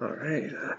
Alright. Uh,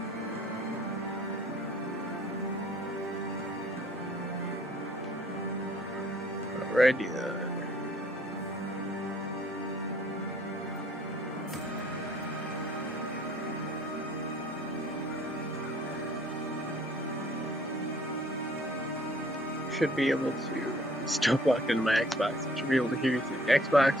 Should be able to still plugged into my Xbox. I should be able to hear you through the Xbox.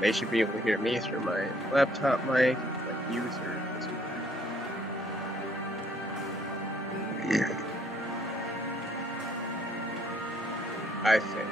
They should be able to hear me through my laptop mic, like you. I think.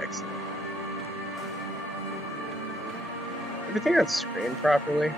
Excellent. Everything on screen properly?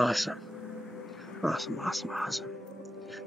Awesome. Awesome, awesome, awesome.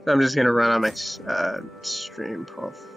So I'm just gonna run on my uh, stream profile.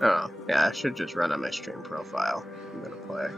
Oh, yeah, I should just run on my stream profile. I'm gonna play.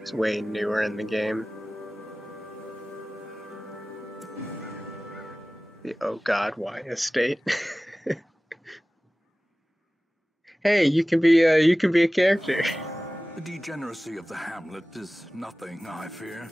It's way newer in the game. The oh god, why estate? hey, you can be uh, you can be a character. The degeneracy of the hamlet is nothing, I fear,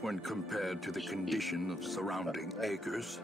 when compared to the condition of surrounding acres.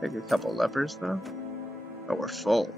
Take a couple lepers though. Oh, we're full.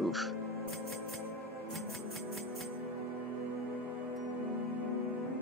Oof.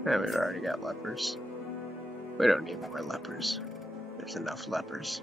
And we've already got lepers. We don't need more lepers. There's enough lepers.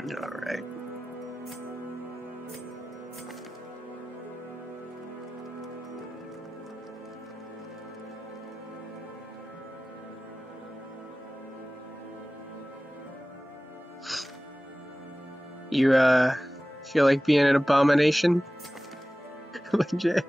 All right. You uh feel like being an abomination? Legit.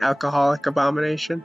Alcoholic abomination?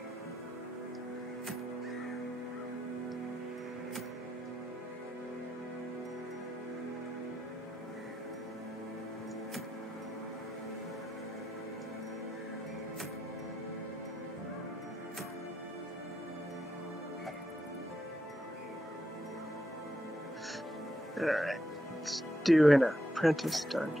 do an apprentice dungeon.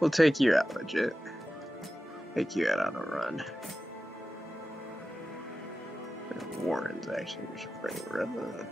We'll take you out legit. Take you out on a run. Warren's actually just bring around.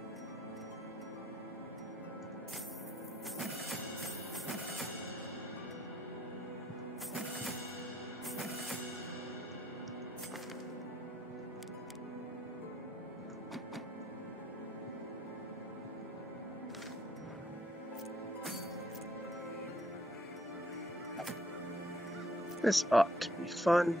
This ought to be fun.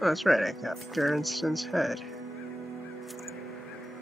Oh, that's right, I got Durenston's head.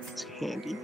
It's handy.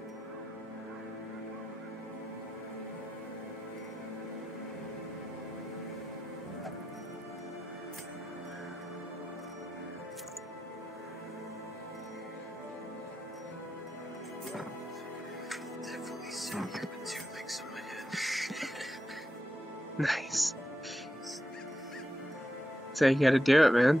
So you gotta do it, man.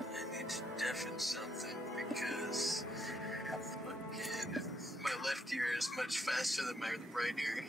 I need to deafen something because fucking my left ear is much faster than my right ear.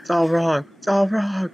It's all wrong. It's all wrong.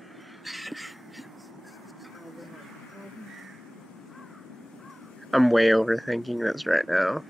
I'm way overthinking this right now.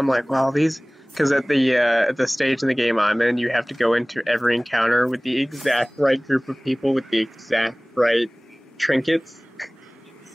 I'm like, well, these, because at the uh, at the stage in the game I'm in, you have to go into every encounter with the exact right group of people with the exact right trinkets.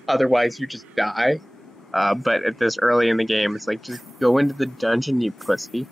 Otherwise, you just die. Uh, but at this early in the game, it's like just go into the dungeon, you pussy.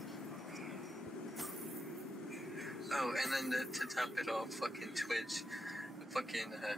Oh, and then to, to top it off, fucking Twitch, fucking uh,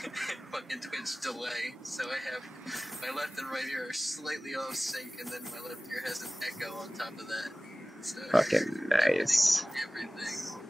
fucking Twitch delay. So I have my left and right ear are slightly off sync, and then my left ear has an echo on top of that. So Fucking nice. everything.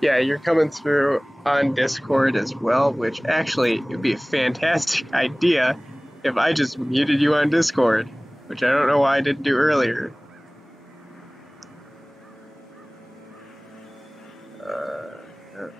Yeah, you're coming through on Discord as well, which actually it would be a fantastic idea if I just muted you on Discord, which I don't know why I didn't do earlier. Uh, gonna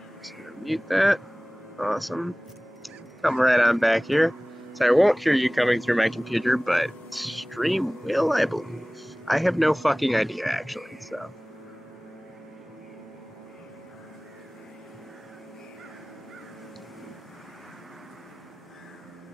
mute that. Awesome. Come right on back here. So I won't hear you coming through my computer, but stream will, I believe. I have no fucking idea, actually, so.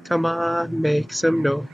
Come on, make some noise.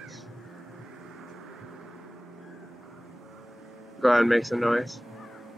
Go on, make some noise.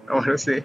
I want to see.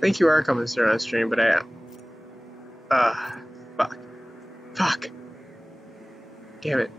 Think you are coming through on stream, but I. Am. Uh, fuck. Fuck. Damn it.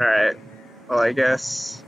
Alright. Well, I guess.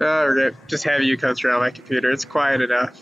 Alright, just have you come through on my computer. It's quiet enough.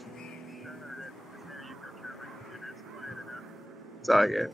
It's all good.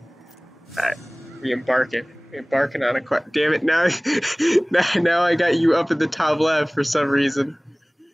Alright, we embarking. We embarking on a quest. Damn it, now, now, now I got you up at the top left for some reason.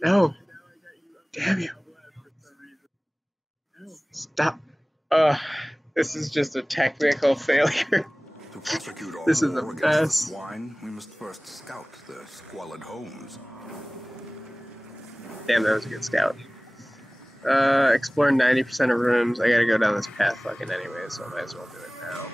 No. Damn you. Stop. Uh, this is just a technical failure. To prosecute our This is war a against the swine, we must first scout their squalid homes. Damn, that was a good scout. Uh, explore 90% of rooms. I gotta go down this path fucking anyway, so I might as well do it now.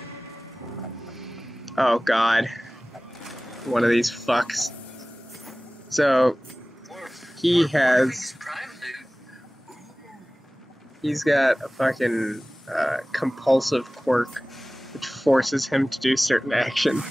Oh god. One of these fucks. So, He has... He's got a fucking uh, compulsive quirk which forces him to do certain actions.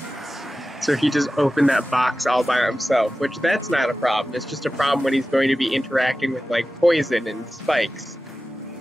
So he just opened that box all by himself, which that's not a problem. It's just a problem when he's going to be interacting with like poison and spikes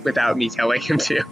without me telling him to.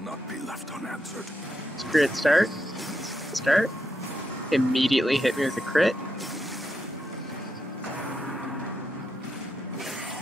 Cannot be left unanswered. Spirit start. Start. Immediately hit me with a crit.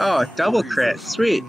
Oh, double crit. Sweet.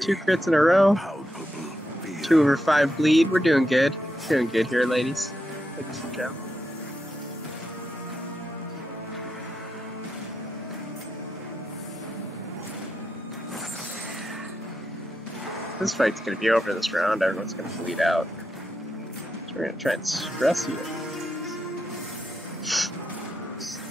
Two crits in a row. Two over five bleed. We're doing good. Doing good here, ladies. Ladies and gentlemen. This fight's gonna be over this round. Everyone's gonna bleed out. So we're gonna try and stress you.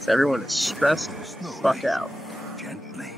So everyone is stressed the fuck out. Gently.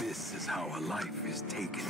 This is how a life is taken.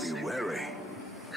Be wary.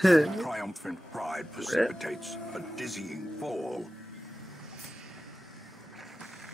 Triumphant pride precipitates a dizzying fall.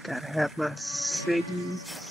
Gotta have my Siggy.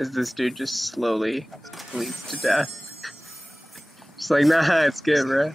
As this dude just slowly bleeds to death. Just like, nah, it's good, bro.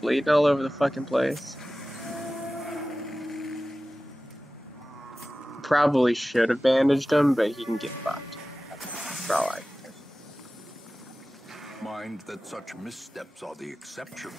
Bleeding all over the fucking place. Probably should have bandaged him, but he can get fucked. For all I. Mind that such missteps are the exception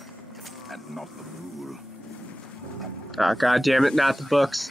and not the rule. Ah, oh god damn it, not the books.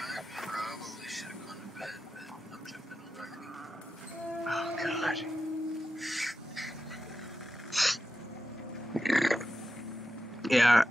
Yeah,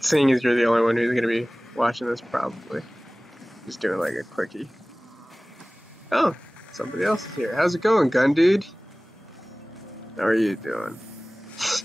seeing as you're the only one who's gonna be watching this, probably just doing like a quickie. Oh, somebody else is here. How's it going, gun dude? How are you doing?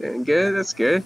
Doing good. That's good.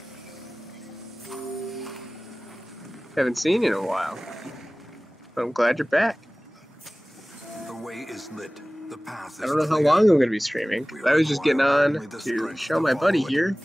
Haven't seen you in a while. But I'm glad you're back. Is lit. The path is I don't know how long I'm going to be streaming. I was just getting on to show my buddy here,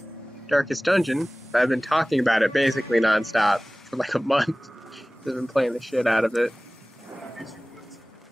Darkest Dungeon. I've been talking about it basically nonstop for like a month. I've been playing the shit out of it.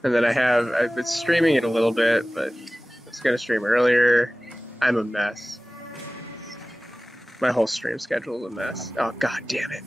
And then I have, I've been streaming it a little bit, but I was going to stream earlier. I'm a mess. My whole stream schedule is a mess. Oh, god damn it.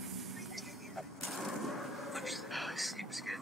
What's my sleep schedule?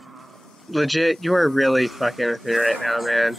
Legit, you are really fucking with me right now, man.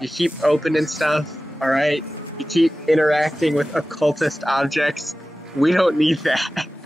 You keep opening stuff, alright? You keep interacting with occultist objects. We don't need that.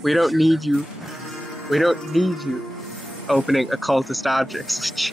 We don't need you. We don't need you opening occultist objects.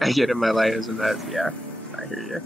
I get it, my life is a mess. Yeah, I hear you.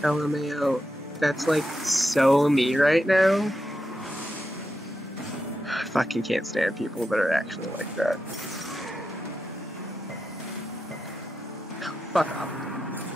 LMAO. That's like so me right now. I fucking can't stand people that are actually like that. Fuck off.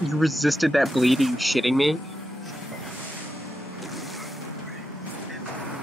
You resisted that bleed? Are you shitting me?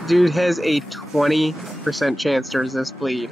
Dude has a 20% chance to resist bleed.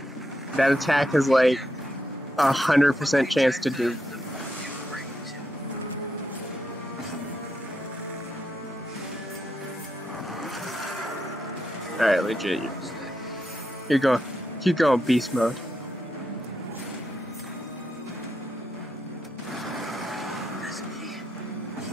That attack has like a 100% chance to do. Alright, legit. You, you're going. Keep going, beast mode.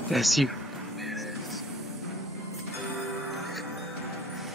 That's you.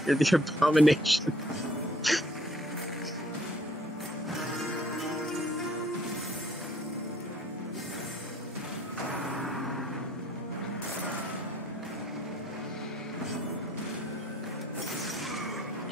You're the abomination.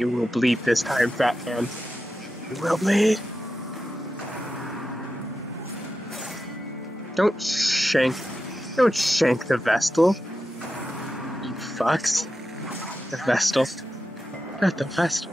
You will bleed this time, fat man. You will bleed. Don't shank. Don't shank the Vestal. You fucks. The Vestal. Not the Vestal.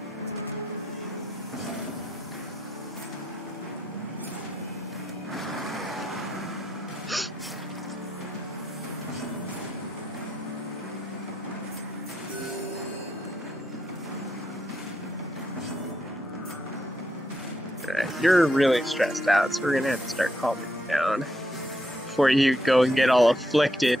Really stressed out, so we're gonna have to start calming down before you go and get all afflicted.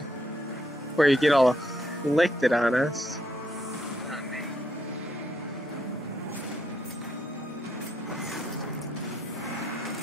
Before you get all afflicted on us.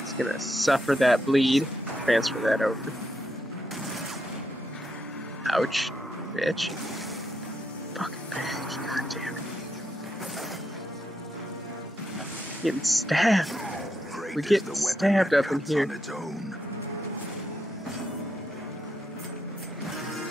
It's gonna suffer that bleed. Transfer that over. Ouch, bitch. Fucking bitch, god damn it. Getting stabbed. Great We is get the weapon stabbed up in here.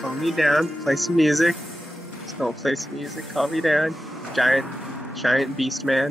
Calm me down. Play some music. Gonna play some music. Calm me down. Giant, giant beast man.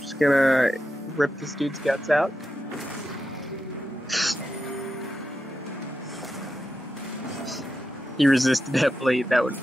Just gonna rip this dude's guts out. He resisted that blade. That would.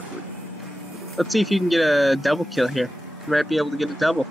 Let's see if you can get a double kill here. You might be able to get a double.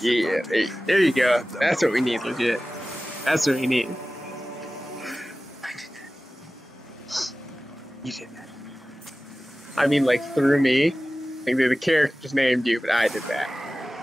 Yeah, advantage. there, there you go. That's what we need, legit. That's what we need. I did that. You did that. I mean, like, through me. Like, the the character just named you, but I did that.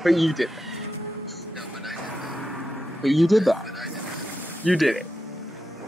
But you did that. No, but I did that. But you did that. Did that. You did it.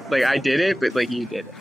Like, I did it, but, like, you did it.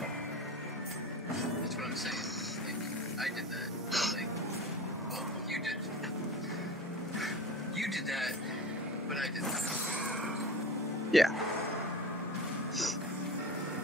Yeah.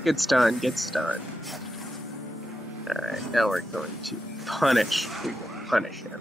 Good stun, good stun. Alright, now we're going to punish. Will punish him.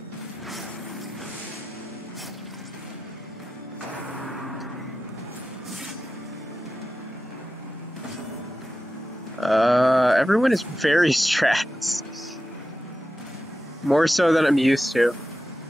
Uh, everyone is very stressed. More so than I'm used to.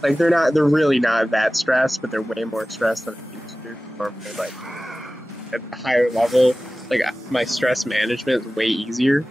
Like they're not, they're really not that stressed, but they're way more stressed than I'm used to. Normally, like at a higher level, like my stress management is way easier.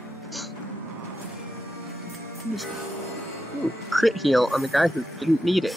Ooh, crit heal on the guy who didn't need it.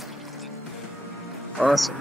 Awesome.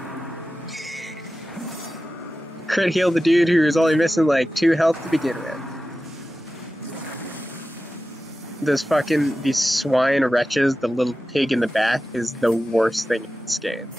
Crit heal the dude who was only missing like two health to begin with. Those fucking these swine wretches, the little pig in the back, is the worst thing in this game.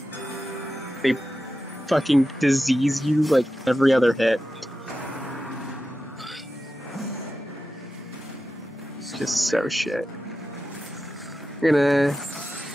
Fucking disease you like every other hit. It's just so shit. You're gonna.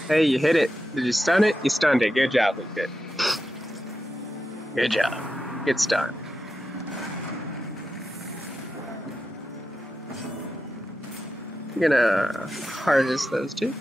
Hey, you hit it. Did you stun it? You stunned it. Good job, Luke. Good. Good job. Good stun. I'm gonna harness those two.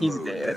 He's dead.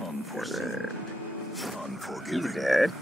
Unforeseen. Uh, He's dead.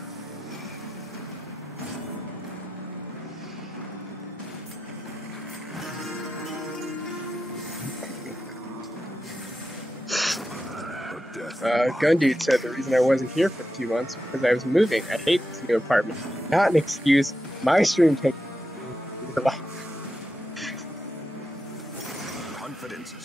Uh, Gun Dude said the reason I wasn't here for two months was because I was moving. I hate this new apartment. Not an excuse. My stream takes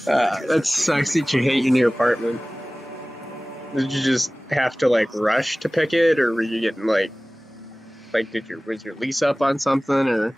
Uh, that sucks that you hate your new apartment. Did you just have to like rush to pick it, or were you getting like, like did your was your lease up on something, or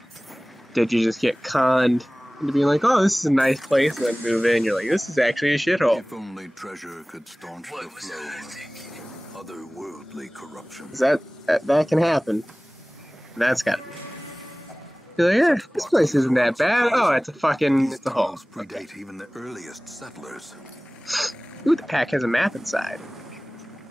did you just get conned into being like, oh, this is a nice place, and then move in? You're like, this is actually a shithole. If only treasure could staunch the What was flow of thinking? otherworldly corruption. 'Cause that, that that can happen. That's got. You're like, yeah, this place isn't that bad. Oh, it's a fucking it's a hole. predate even the earliest settlers. Ooh, the pack has a map inside.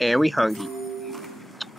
And we hungry.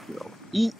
We'll eat.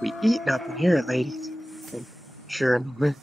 We eating up in here, ladies. And gentlemen.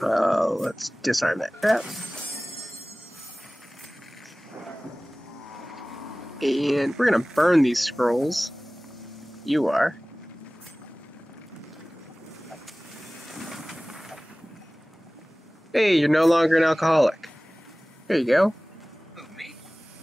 Uh, let's disarm that crap. And we're gonna burn these scrolls. You are. Hey, you're no longer an alcoholic. There you go. Me?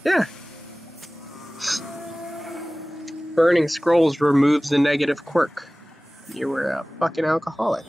Yeah. Burning scrolls removes the negative quirk. You were a fucking alcoholic.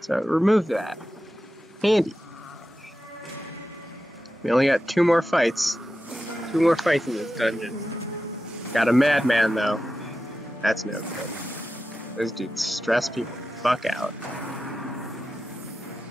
So remove that. Handy. We only got two more fights. Two more fights in this dungeon. Got a madman though. That's no good. Those dudes stress people fuck out.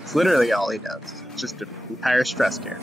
It's literally all he does. It's just an entire stress care.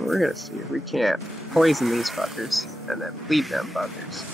We're gonna see if we can't poison these fuckers and then bleed them fuckers.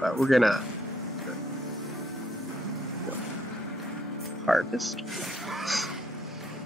But we're gonna uh, harvest.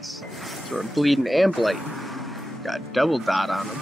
So we're bleeding and blighting. Got double dot on him.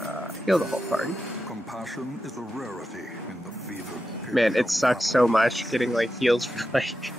Uh, heal the whole party. Compassion is a rarity in the fevered Man, it sucks so much getting like heals for like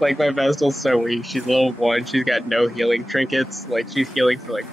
like my Vestal's so weak. She's level one. She's got no healing trinkets. Like she's healing for like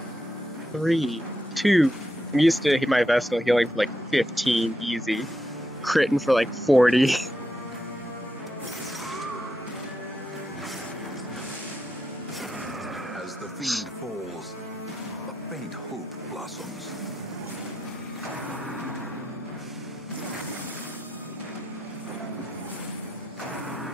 three, two. I'm used to my Vestal healing for like 15 easy, critting for like 40.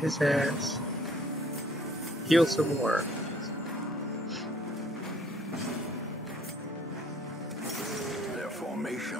his ass. Heal some more.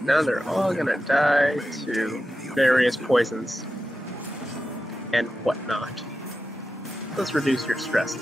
Now they're all gonna die to various poisons and whatnot. Let's reduce your stress.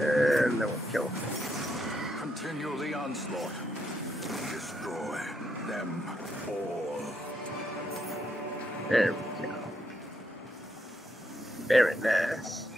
And then we'll kill. Continue the onslaught. There we go. Very nice.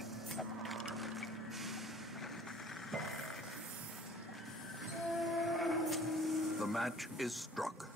The match is struck.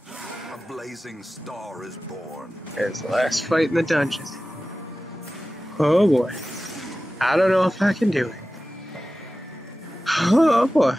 A blazing star is born. It's the last fight in the dungeon. Oh boy. I don't know if I can do it. Oh boy.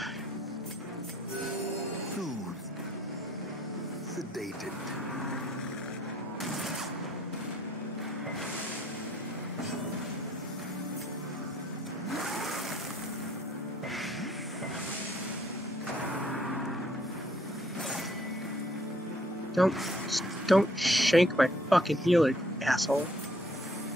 Shank my fucking healer, asshole.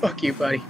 Fuck you, buddy.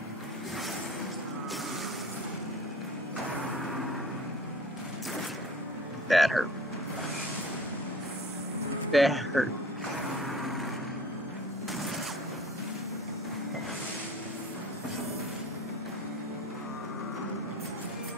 That hurt. That hurt.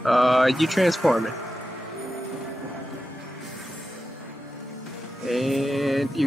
Uh, you transform it.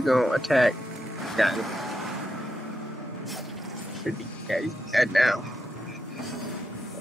Gonna attack. Got it. Should be. Yeah, he's dead now.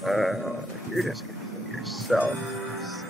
Uh, you're just gonna kill yourself.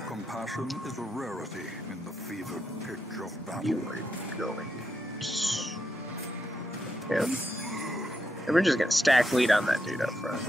Compassion is a rarity in the fevered pitch of battle. You are going him. And we're just gonna stack lead on that dude up front.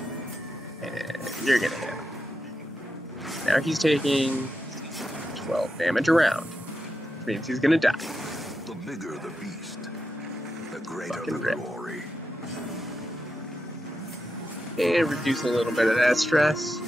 And you're gonna hit him. Now he's taking 12 damage around. Which means he's gonna die. Bigger the beast, the greater Fucking the rip. glory. And reduce a little bit of that stress.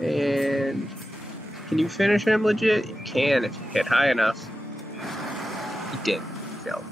And can you finish him legit? You can if you hit high enough. He did. He failed.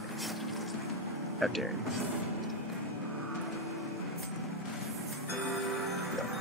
How dare you?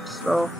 So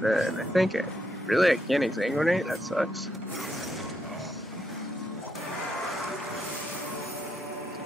then I think I really I can't exsanguinate. That sucks.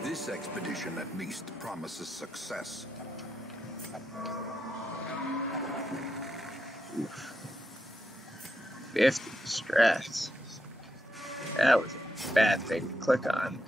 This expedition at least promises success. Fifty stress. That was a bad thing to click on.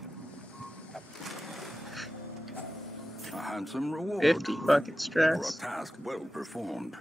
A handsome reward 50 fucking for a task well performed.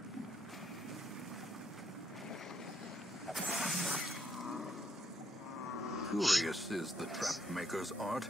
Curious is the trap maker's art.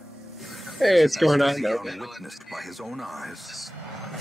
Hey, it's going on Seen though. Unwitnessed by his own eyes. I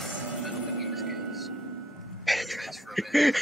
don't think he was gays. Transform it.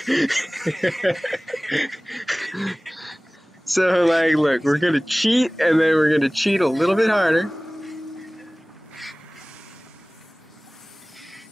So like, look, we're gonna cheat, and then we're gonna cheat a little bit harder.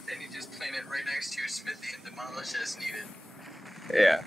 Then you just plant it right next to your smithy and demolish as needed. Yeah.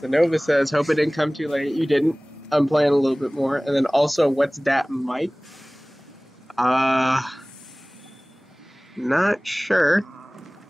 So Nova says, "Hope it didn't come too late." You didn't. I'm playing a little bit more, and then also, what's that, Mike? Uh, not sure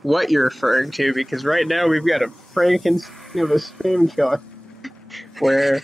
what you're referring to because right now we've got a Frankenstein of a stream going where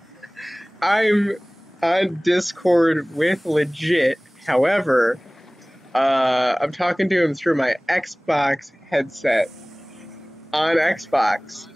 I'm on Discord with legit. However, uh, I'm talking to him through my Xbox headset on Xbox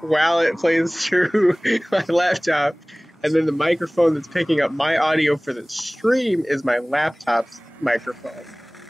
while it plays through my laptop, and then the microphone that's picking up my audio for the stream is my laptop's microphone.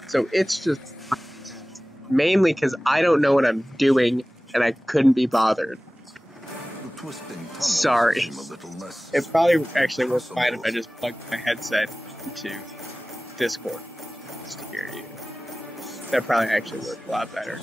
So it's just mainly because I don't know what I'm doing and I couldn't be bothered. Sorry. It probably actually works fine if I just plug my headset into Discord just to hear you. That probably actually work a lot better.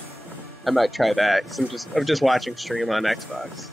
I might try that because I'm just I'm just watching stream on Xbox.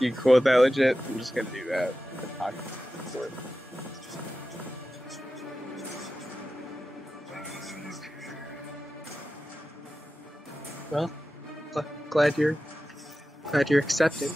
You cool with that legit? I'm just gonna do that. Well, gl- glad you're glad you're accepting.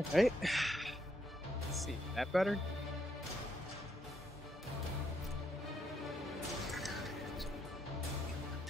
All right. Let's see. That better?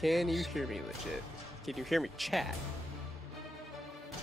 Can you hear me legit? Can you hear me chat?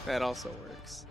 That also works.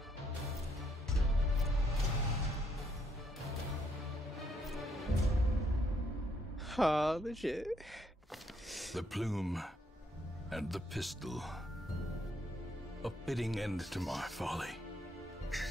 Ah, legit. the plume and the pistol. A fitting end to my folly,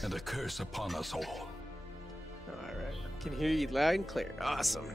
and a curse upon us all. Alright. Can hear you loud and clear. Awesome.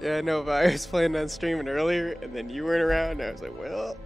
Yeah, no, but I was planning on streaming earlier, and then you weren't around, I was like, well,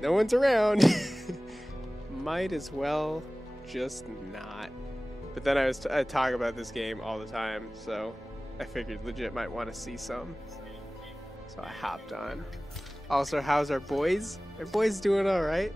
no one's around. Might as well just not. But then I was I talk about this game all the time, so I figured legit might want to see some. So I hopped on. Also, how's our boys? Our boys doing all right.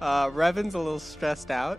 Uh, Revan's a little stressed out,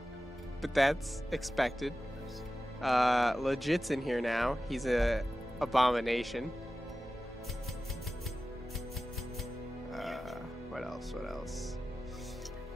but that's expected. Uh, Legit's in here now. He's a abomination. Uh, what else? What else?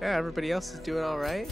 Yeah, everybody else is doing all right,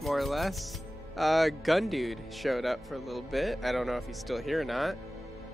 more or less. Uh, Gun Dude showed up for a little bit. I don't know if he's still here or not,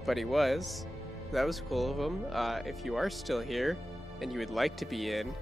but he was. That was cool of him. Uh, if you are still here and you would like to be in,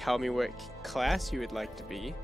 tell me what class you would like to be.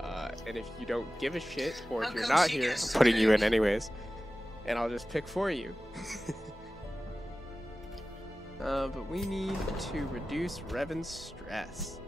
Uh, and if you don't give a shit, or if you're not here, I'm putting you in anyways. And I'll just pick for you. uh, but we need to reduce Revan's stress.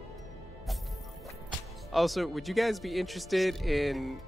Also, would you guys be interested in,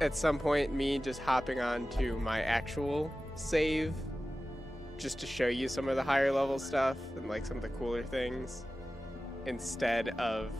at some point, me just hopping on to my actual save? Just to show you some of the higher level stuff and like some of the cooler things instead of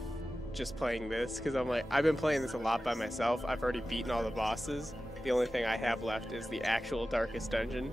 just playing this because I'm like I've been playing this a lot by myself. I've already beaten all the bosses. The only thing I have left is the actual darkest dungeon.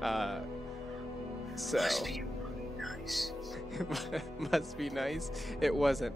Uh, so Must be nice. must be nice. It wasn't.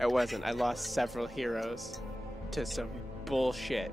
It wasn't. I lost several heroes to some bullshit.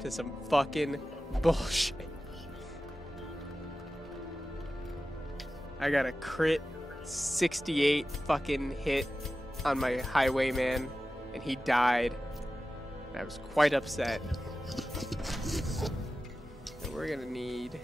To some fucking bullshit. I got a crit 68 fucking hit on my highwayman and he died. And I was quite upset. We're gonna need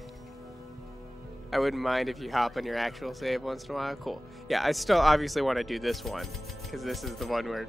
I wouldn't mind if you hop on your actual save once in a while. Cool. Yeah, I still obviously want to do this one because this is the one where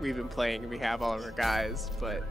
we've been playing and we have all of our guys. But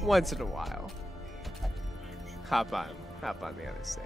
once in a while, hop on, hop on the other save.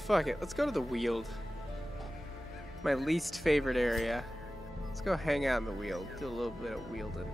Fuck it. Let's go to the Weald. My least favorite area. Let's go hang out in the Weald. Do a little bit of wielding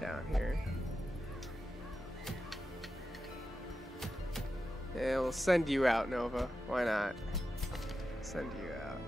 down here. Yeah, we'll send you out, Nova. Why not? Send you out.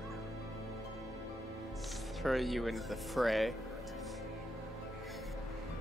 Throw you into the fray.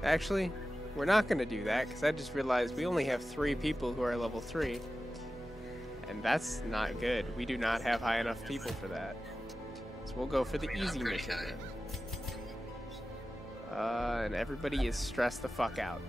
Actually, we're not going to do that because I just realized we only have three people who are level 3. That's not good. We do not have high enough people for that. So we'll go for the easy mission then. Uh, and everybody is stressed the fuck out.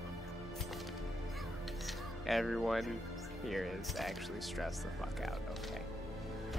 Everyone here is actually stressed the fuck out. Okay.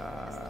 Uh,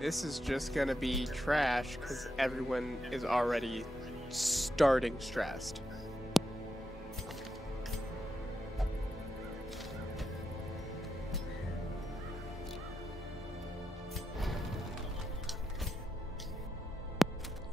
this is just gonna be trash because everyone is already starting stressed.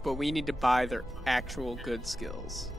But we need to buy their actual good skills.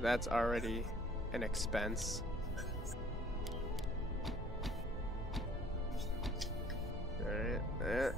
That's already an expense. Uh,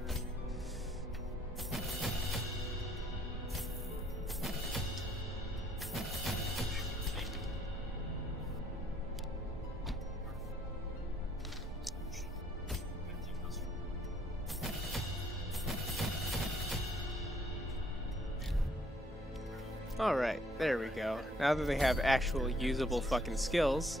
Now that they have actual usable fucking skills,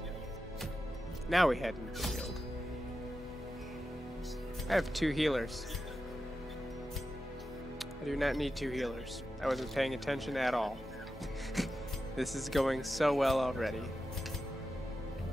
now we head into the field. I have two healers. I do not need two healers. I wasn't paying attention at all. this is going so well already.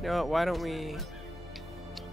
You know what, why don't we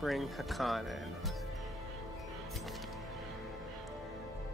bring Hakon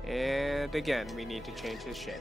in? And again, we need to change his shit.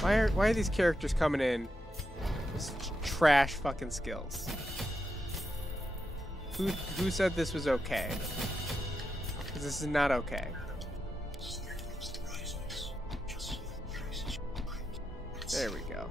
Why are why are these characters coming in trash fucking skills? Who who said this was okay? 'Cause this is not okay. There we go.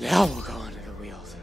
Now we'll go into the wheels.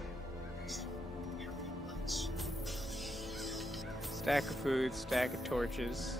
Stack of food, stack of torches,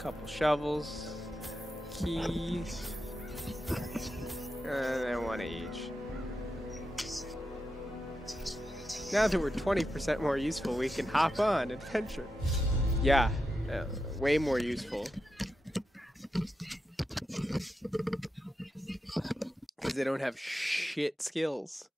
couple shovels, keys, and then one of each. Now that we're 20% more useful, we can hop on adventure. Yeah, uh, way more useful. Because they don't have shit skills.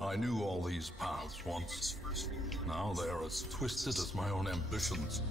I knew all these paths once. Now they are as twisted as my own ambitions.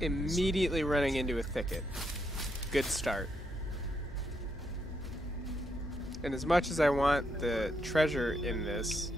Immediately running into a thicket. Good start. And as much as I want the treasure in this,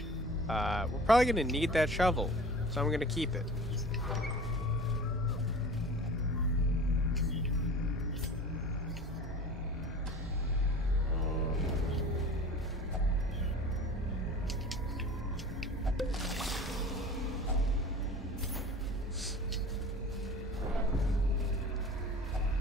uh, we're probably going to need that shovel. So I'm going to keep it.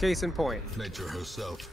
Case in point, Nature herself.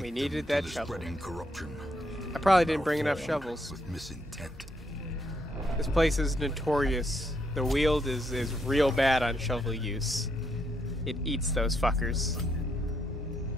We needed that shovel. Corruption. I probably didn't bring enough shovels. With misintent. This place is notorious. The Weald is, is real bad on shovel use. It eats those fuckers.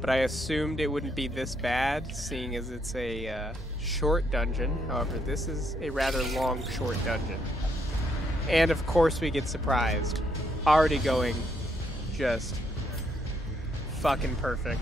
But I assumed it wouldn't be this bad, seeing as it's a uh, short dungeon. However, this is a rather long, short dungeon. And of course, we get surprised. Already going just fucking perfect.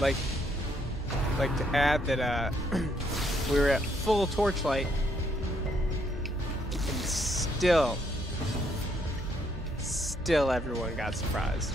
Like like to add that uh, we were at full torchlight and still, still everyone got surprised.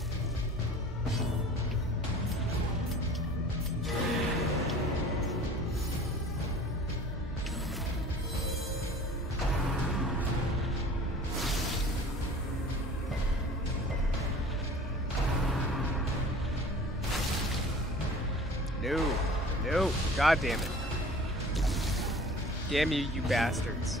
Damn you, you bastards.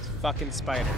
It's fucking spiders.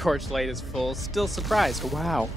Torchlight is full, still surprised. Wow.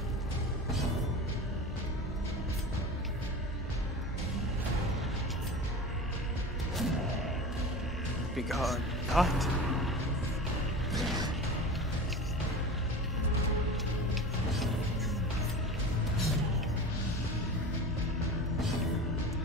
Be gone. God.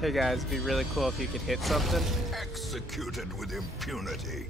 Hey guys, it'd be really cool if you could hit something. Executed with impunity.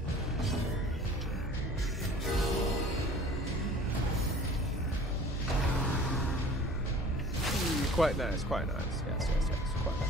Quite nice, quite nice. Yes, yes, yes, quite nice.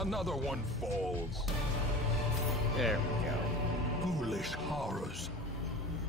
Another one falls. There we go. Foolish horrors.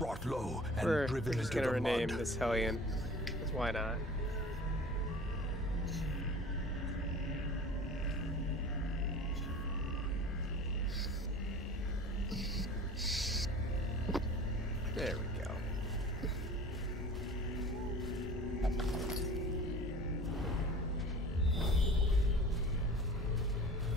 Brought low and We're, driven we're just into gonna the rename mud. this Hellion. why not?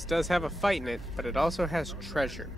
This does have a fight in it, but it also has treasure.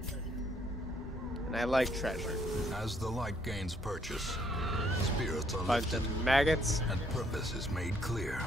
And I like treasure. As the light gains purchase, spirits are Bunch lifted maggots. and purpose is made clear.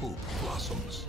Hope blossoms.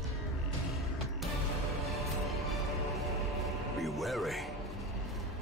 Be wary.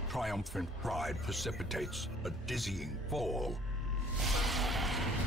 Triumphant pride precipitates a dizzying fall.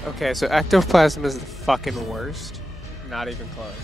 Okay, so ectoplasm is the fucking worst. Not even close.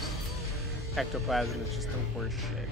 Ectoplasm is just the worst shit.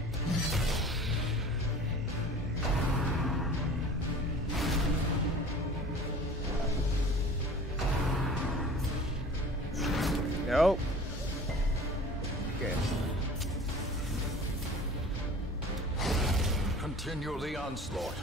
Continue the onslaught.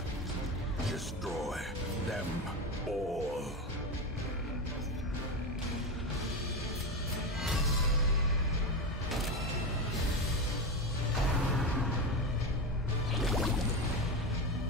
Destroy them all.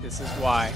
This is why.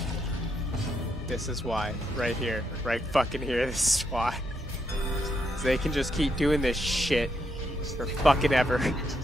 This is why. Right here. Right fucking here. This is why. they can just keep doing this shit for fucking ever.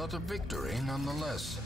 but a victory nonetheless.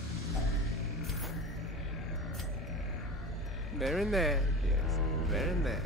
Very nice. Yes. Very nice.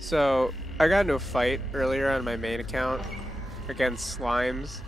So, I got into a fight earlier on my main account against slimes,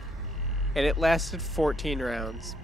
and it lasted 14 rounds.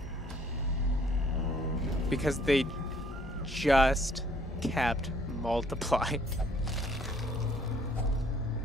Because they just kept multiplying.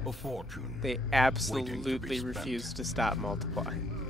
A fortune. They absolutely to refused to stop multiplying.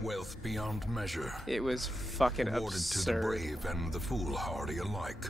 Wealth beyond measure. It was fucking Awarded to the brave and the foolhardy alike.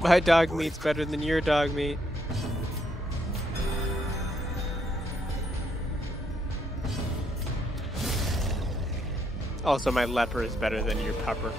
My dog meat's better than your dog meat. Also, my leper is better than your pepper.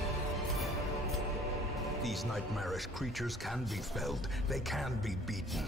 These nightmarish creatures can be felled. They can be beaten.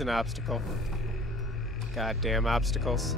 An obstacle. Goddamn obstacles.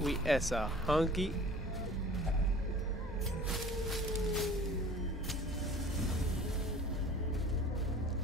We S a hunky.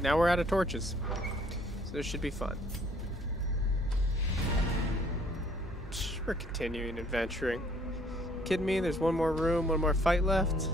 Now we're out of torches. So this should be fun. We're continuing adventuring. Kidding me? There's one more room, one more fight left.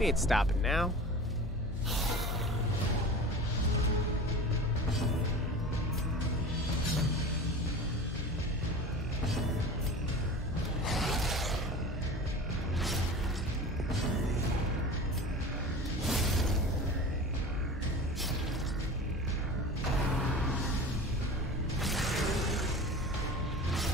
We ain't stopping now.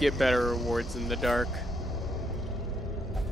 Get better rewards in the dark.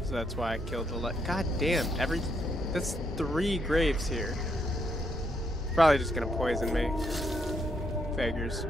So that's why I killed the le- God damn, every that's three graves here. Probably just gonna poison me. Figures.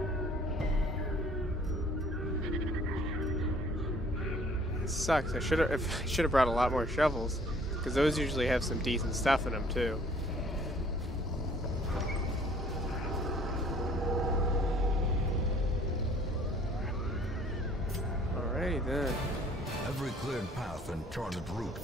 Sucks. I should have I should have brought a lot more shovels, because those usually have some decent stuff in them too.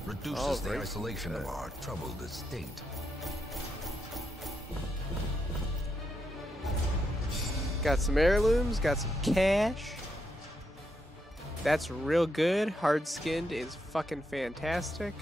Reduces Oh, the right. isolation of our troubled estate. Got some heirlooms, got some cash. That's real good. Hard skinned is fucking fantastic.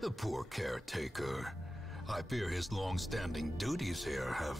The poor caretaker. I fear his long-standing duties here have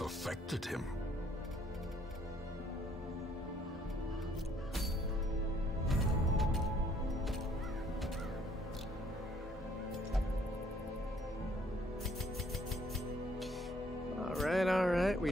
affected him.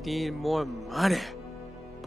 We need more money.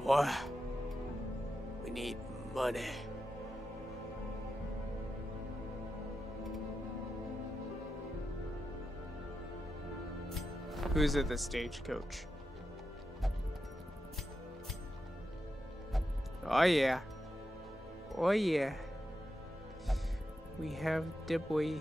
Boy. We need money. Who's at the stagecoach? Oh yeah. Oh yeah. We have the boy.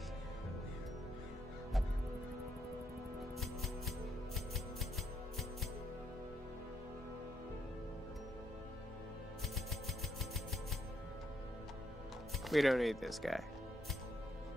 We don't need this guy.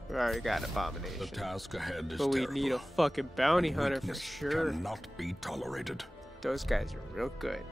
We already got The task ahead is But we terrible. need a fucking bounty hunter for sure. Cannot be tolerated. Those guys are real good.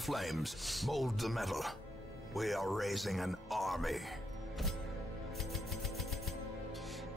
Flames, mold the metal. We are raising an army.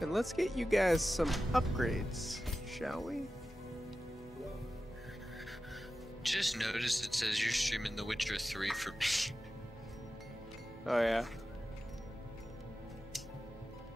And let's get you guys some upgrades, shall we? Just noticed it says you're streaming The Witcher 3 for me. Oh yeah.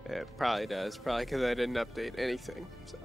It probably does. Probably because I didn't update anything. So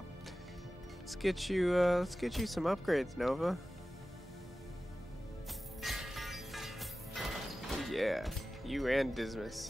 let's get you. Uh, let's get you some upgrades, Nova. Yeah, you and Dismas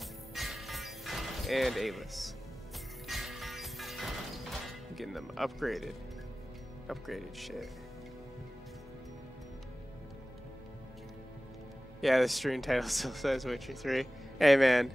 and Alis. Getting them upgraded. Upgraded shit. Yeah, the stream title still says Witcher 3. Hey man,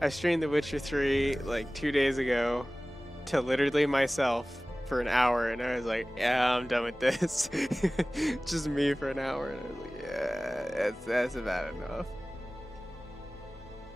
I streamed The Witcher 3 like two days ago to literally myself for an hour, and I was like, yeah, I'm done with this. Just me for an hour, and I was like, yeah, that's, that's about enough.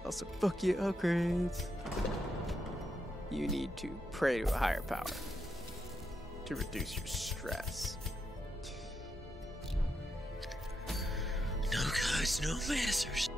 Also, fuck your upgrades. You need to pray to a higher power to reduce your stress. No gods, no masters.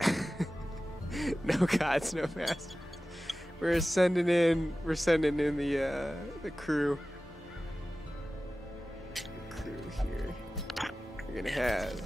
no gods, no masters. We're sending in. We're sending in the uh, the crew. The crew here. We're gonna have.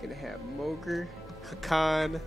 Gonna have Mogr, Hakon.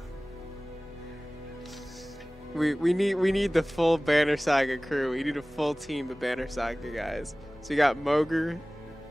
We we need we need the full Banner Saga crew. We need a full team of Banner Saga guys. So you got Mogr,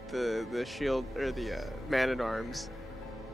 the the shield or the uh, man at arms.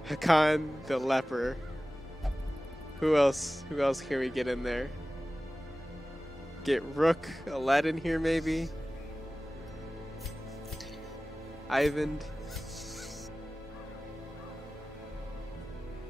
Hakon, the leper. Who else? Who else can we get in there? Get Rook, Aladdin here maybe. Ivan.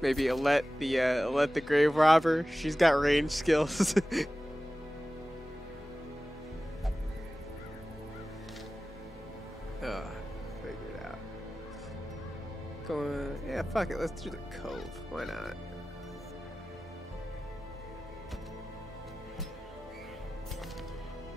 Maybe Alette the uh, Alette the grave robber. She's got range skills. Ugh, figure it out. Going, yeah, fuck it. Let's do the cove. Why not?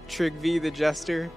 Trig V the Jester.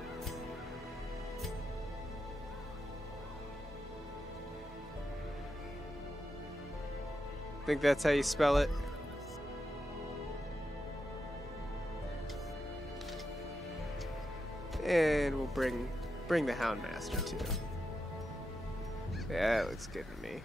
Think that's how you spell it. And we'll bring bring the Houndmaster too. Yeah, that looks good to me.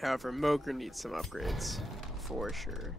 However, Moker needs some upgrades, for sure.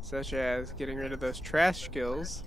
Such as getting rid of those trash skills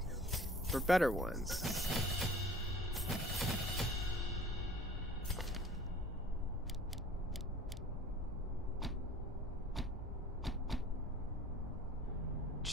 for better ones.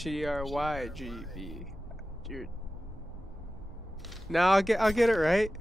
G R Y G B. Dude. No, I'll get I'll get it right.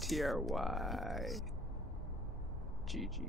T R Y G G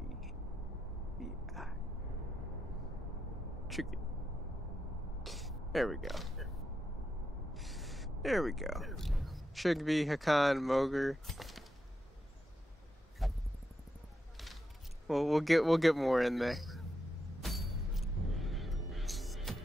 B I. Tricky. There we go. There we go. Shugby, Hakon, Mogr. We'll we'll get we'll get more in there.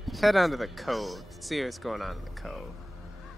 Let's head on to the cove. Let's see what's going on in the cove.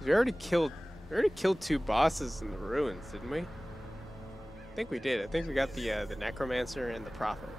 We already killed we already killed two bosses in the ruins, didn't we? I think we did. I think we got the uh, the necromancer and the prophet.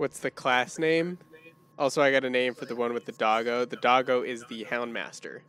What's the class name? Also, I got a name for the one with the doggo. The doggo is the Houndmaster.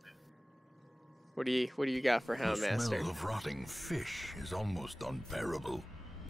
What do you What do you got for Houndmaster? The smell of rotting fish is almost unbearable.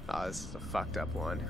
Oh, this is a fucked up one.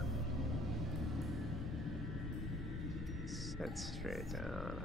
Set straight down.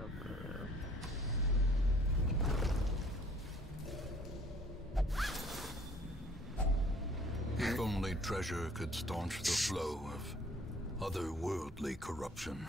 If only treasure could staunch the flow of otherworldly corruption.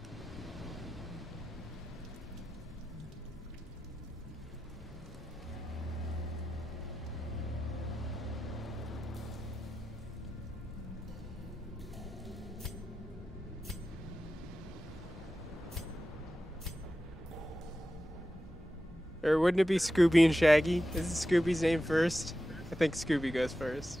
Or wouldn't it be Scooby and Shaggy? Is it Scooby's name first? I think Scooby goes first.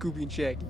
Scooby and Shaggy.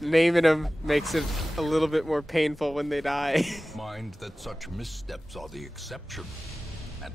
Naming them makes it a little bit more painful when they die. Mind that such missteps are the exception,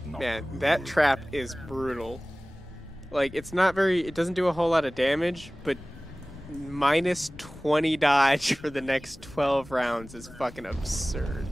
Man, that trap is brutal. Like, it's not very, it doesn't do a whole lot of damage, but minus 20 dodge for the next 12 rounds is fucking absurd.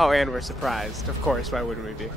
Oh, and we're surprised. Of course, why wouldn't we be?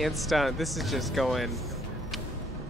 And stun. This is just going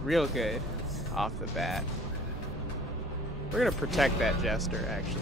real good off the bat. We're gonna protect that jester, actually.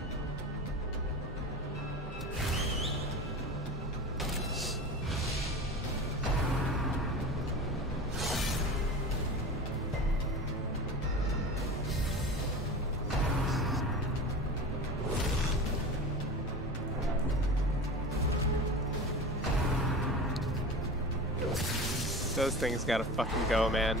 Gotta fucking go, man.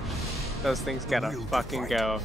Those things gotta fucking go.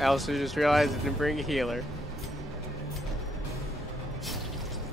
I also just realized I didn't bring a healer.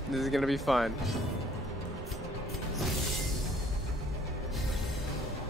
This is gonna be fun.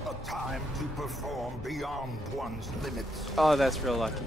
A time to perform beyond one's limits. Oh, that's real lucky.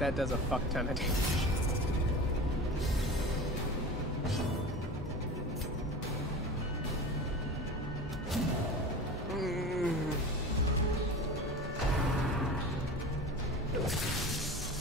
That does a fuck ton of damage.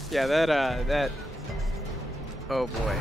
Yeah, that, uh, that... Oh, boy.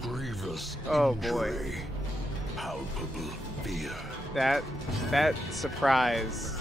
Grievous oh, boy. Palpable fear. That, that surprise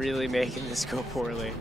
really making this go poorly.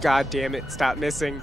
God damn it, stop missing.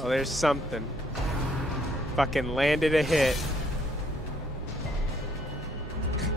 Oh, there's something. Fucking landed a hit.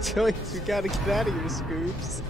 Tillies, you gotta get out of here, Scoops.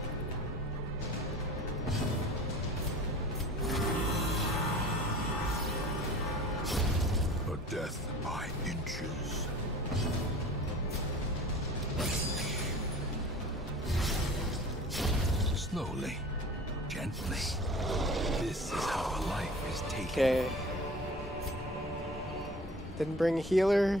Bring a healer.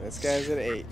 This guy's at eight.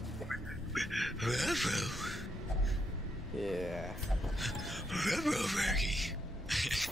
Yeah.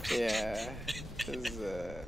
Yeah. This is uh.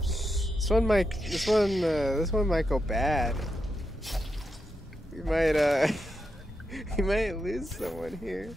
This one might. This one. Uh, this one might go bad. We might. Uh. we might lose someone here.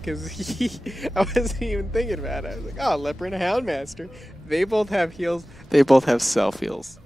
Because he, I wasn't even thinking about it. I was like, oh, Leper and Houndmaster. They both have heals. They both have self heals.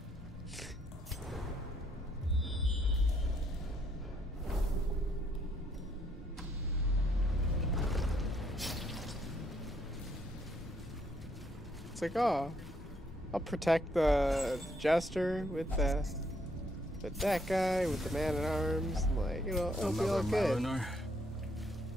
It's like, oh, I'll protect the jester with the with that guy with the man at arms. Like, you know, it'll be all good. mariner,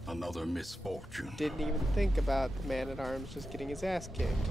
another misfortune. Didn't even think about the man at arms just getting his ass kicked.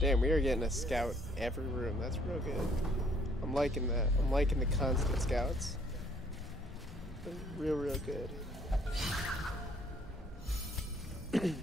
Damn, we are getting a scout every room. That's real good. I'm liking that. I'm liking the constant scouts. They're real, real good.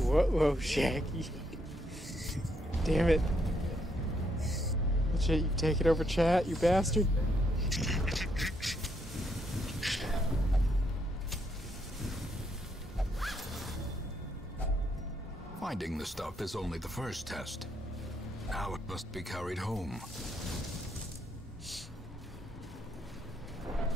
Whoa, whoa, Shaggy. Damn it. Shit, you take it over chat, you bastard. Finding the stuff is only the first test. Now it must be carried home.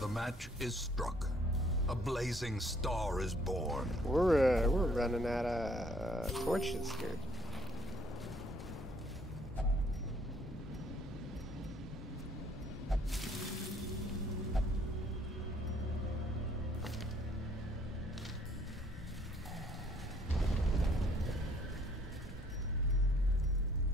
The match is struck. A blazing star is born. We're uh, we're running out of uh, torches here.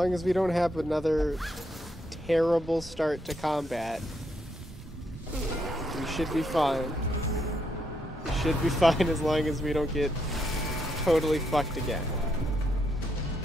Long as we don't have another terrible start to combat, we should be fine. We should be fine as long as we don't get totally fucked again.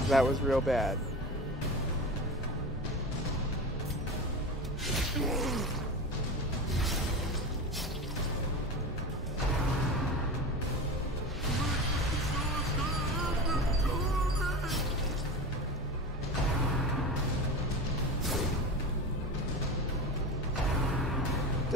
That was real bad.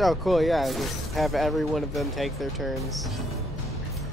Oh, cool, yeah. Just have every one of them take their turns.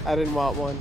I didn't want one.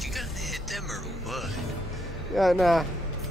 You gonna hit them or what? Yeah, nah.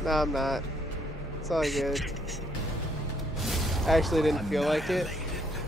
Nah, I'm not. It's all good. I actually didn't feel like it,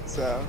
so.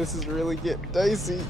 This is really getting dicey.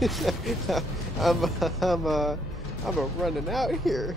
I'm, I'm, uh, I'm uh, running out here.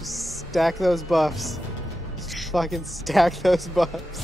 Stack those buffs. Fucking stack those buffs.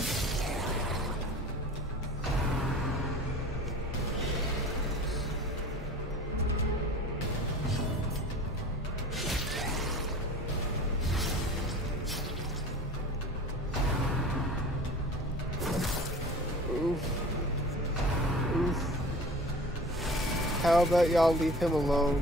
About y'all leave him alone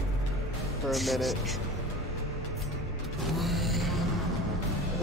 for a minute?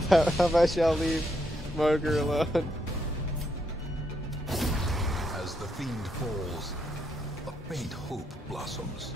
How about y'all leave Mogr alone? As the fiend falls, a faint hope blossoms.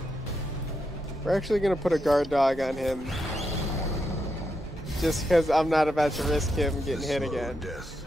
We're actually gonna put a guard dog on him. Just because I'm not about to risk him getting hit again. Death,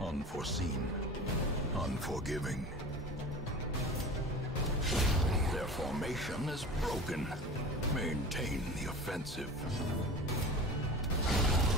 unforeseen, unforgiving. Formation is broken. Maintain the offensive.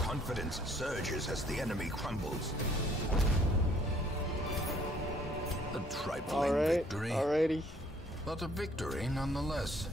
Confidence surges as the enemy crumbles. A trifling Alright, victory, alrighty. but a victory nonetheless.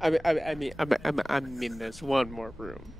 I mean, I mean, I mean, I mean, I mean, there's one more room.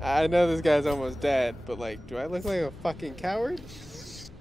I know this guy's almost dead, but like, do I look like a fucking coward? Just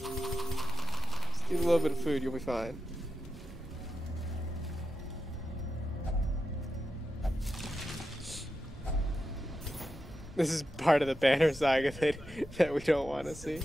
eat a little bit of food, you'll be fine. This is part of the banner saga that, that we don't want to see.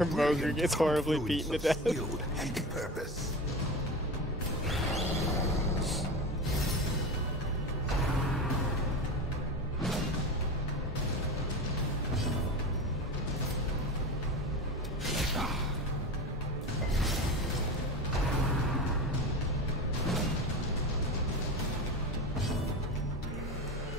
A gets horribly beaten to death. and purpose.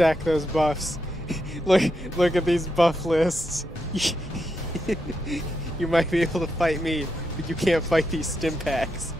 Stack those buffs. look, look at these buff lists. you might be able to fight me, but you can't fight these stim packs.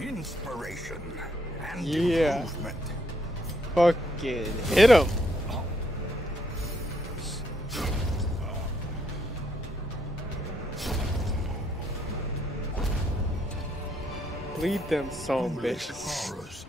Inspiration and Yeah. improvement. Fucking hit him. Them, some bitches. horrors.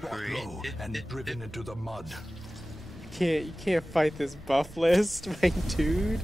Brought low and driven into the mud. You Can't you can't fight this buff list, my dude.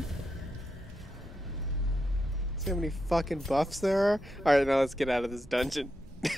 See how many fucking buffs there are? Alright, now let's get out of this dungeon.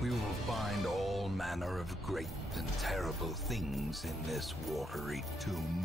We will find all manner of great and terrible things in this watery tomb.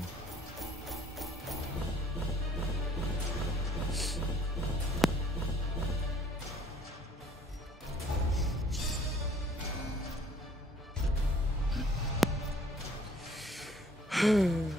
Hmm.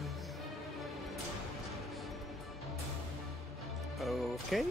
Okay.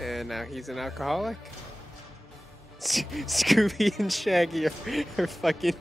And now he's an alcoholic. Scooby and Shaggy are, are fucking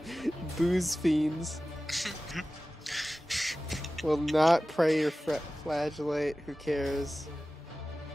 booze fiends. Will not pray or flagellate. Who cares?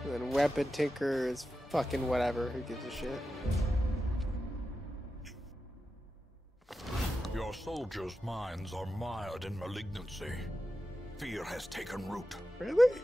And then Weapon Tinker is fucking whatever. Who gives a shit? Your soldiers' minds are mired in malignancy. Fear has taken root. Really?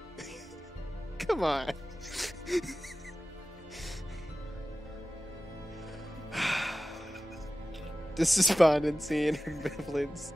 Come on. Despondency and ambivalence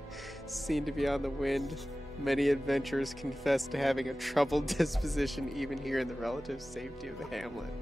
seem to be on the wind. Many adventurers confess to having a troubled disposition even here in the relative safety of the hamlet.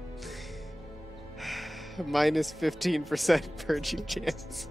Minus 15% purging chance.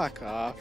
Fuck off.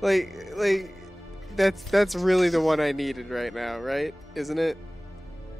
Like, like, that's that's really the one I needed right now, right? Isn't it?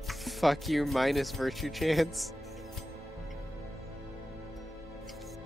Fuck you, minus virtue chance.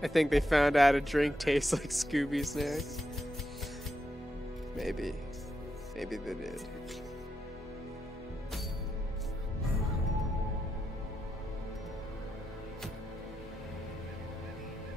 I think they found out a drink tastes like Scooby snacks. Maybe. Maybe they did.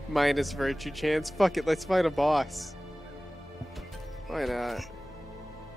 Minus virtue chance. Fuck it, let's fight a boss. Why not?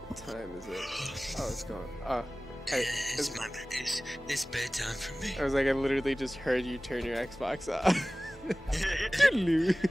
What time is it? Oh, it's gone. Oh, I, It's, it's- my, it's, it's bedtime for me. I was like, I literally just heard you turn your Xbox off.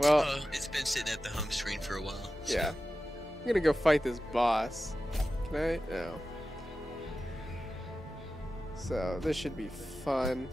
Well, Oh, it's been sitting at the home screen for a while. so- yeah. I'm gonna go fight this boss. Can I? No. So, this should be fun.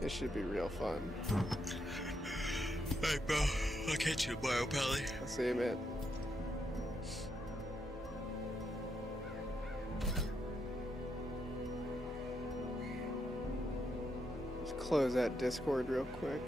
It should be real fun. Alright, bro. I'll catch you tomorrow, probably. I'll see you, man. Let's close that Discord real quick.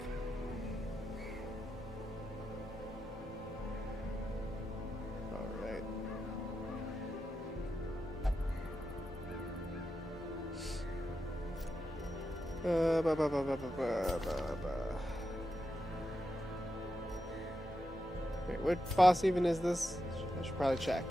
Boss even is this? I should probably check.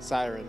Siren.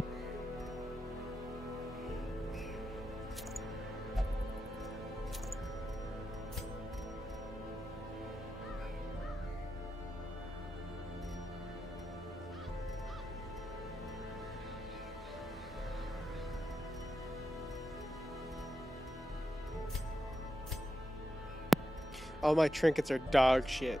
All my trinkets are dog shit.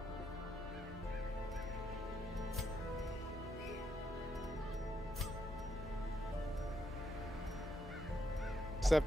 Except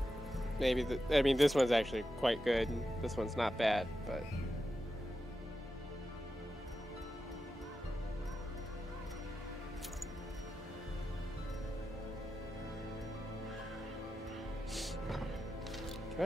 maybe the, I mean this one's actually quite good this one's not bad, but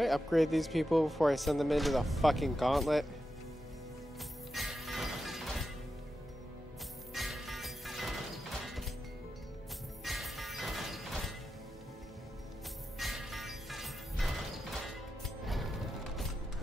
Upgrade these people before I send them into the fucking gauntlet?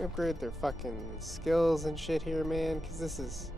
Upgrade their fucking skills and shit here, man, because this is,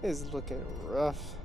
this is looking rough.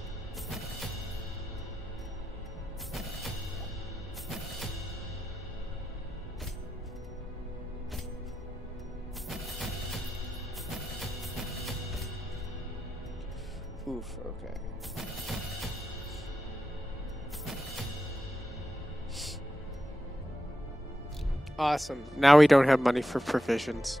Awesome. Now we don't have money for provisions.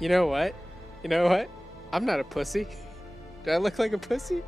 you know what? You know what? I'm not a pussy. Do I look like a pussy?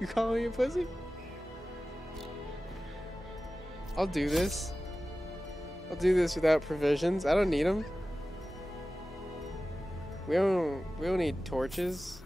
You call me a pussy? I'll do this. I'll do this without provisions. I don't need them. We don't. We don't need torches.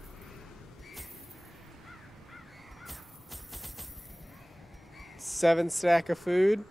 Seven stack of food.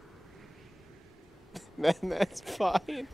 then that's fine.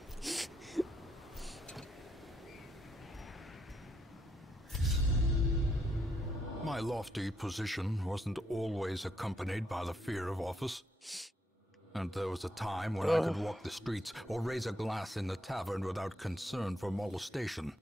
My lofty position wasn't always accompanied by the fear of office. And there was a time when I could walk the streets or raise a glass in the tavern without concern for molestation.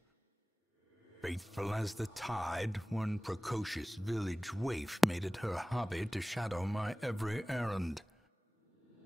Faithful as the tide, one precocious village waif made it her hobby to shadow my every errand.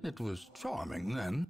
It was charming then,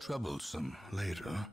troublesome later.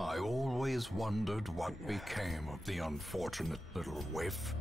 I always wondered what became of the unfortunate little waif.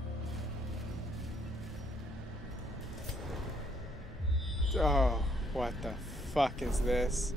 Oh, what the fuck is this?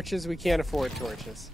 Torches, we can't afford torches.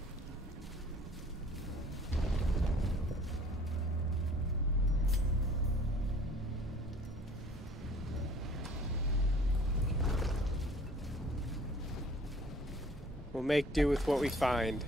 We'll make do with what we find.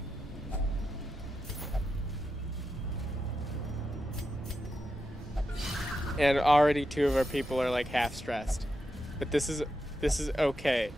And already two of our people are like half stressed. But this is this is okay.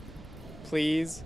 Please,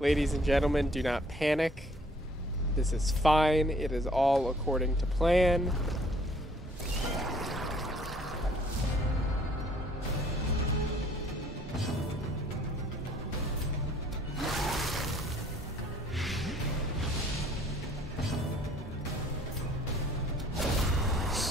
ladies and gentlemen, do not panic. This is fine. It is all according to plan.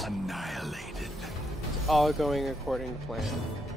Annihilated. all going according to plan.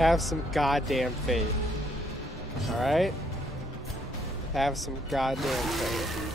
Have some goddamn faith. Alright? Have some goddamn faith.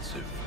The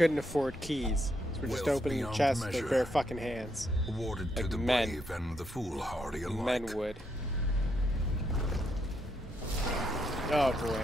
couldn't afford keys. So we're just Wealth opening the beyond chest with bare fucking hands. Awarded to Like the men. and the foolhardy alike. Men would. Oh boy.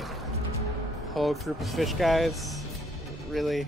Whole group of fish guys? Really?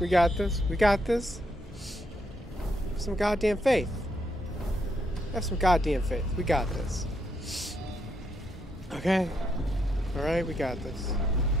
We got this. We got this. Have some goddamn faith. Have some goddamn faith. We got this. Okay. Alright, we got this.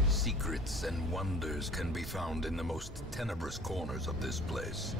Secrets and wonders can be found in the most tenebrous corners of this place.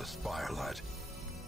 Tenuous firelight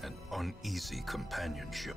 and uneasy companionship.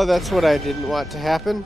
Oh, that's what I didn't want to happen.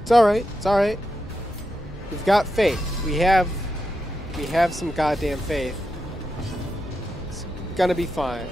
It's alright. It's alright. We've got faith. We have we have some goddamn faith. It's gonna be fine.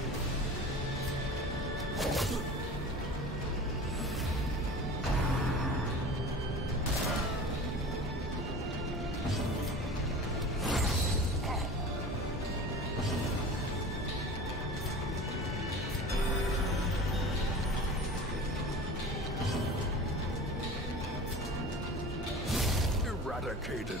Eradicated.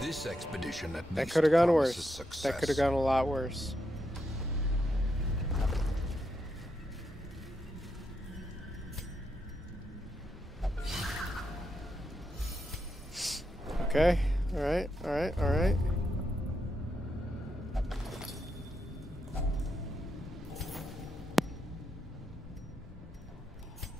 This expedition at That could have gone worse. Success. That could have gone a lot worse.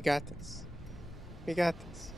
We got this. We got this.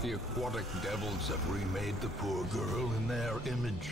The aquatic devils have remade the poor girl in their image.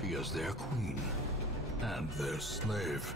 She is their queen and their slave.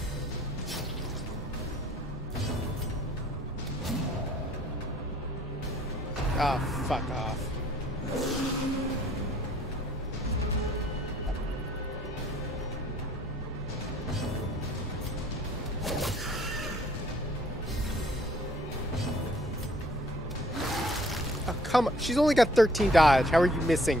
She's only got 13 dodge. How are you missing?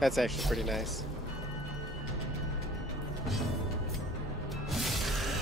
That's actually pretty nice.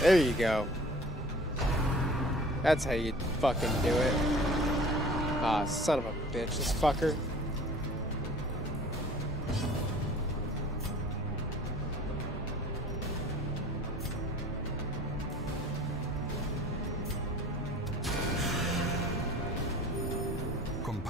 There you go. That's how you fucking do it. Ah, son of a bitch, this fucker.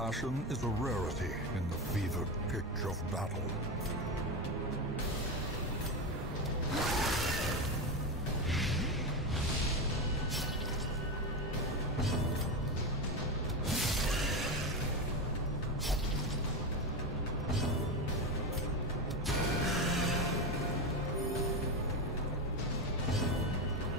Compassion is a rarity in the fevered pitch of battle.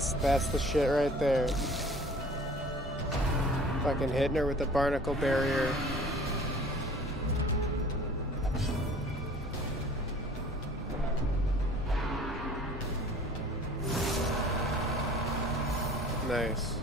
That's that's the shit right there. Fucking hitting her with the barnacle barrier. Nice.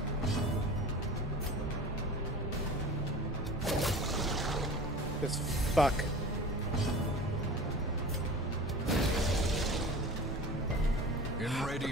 This fuck.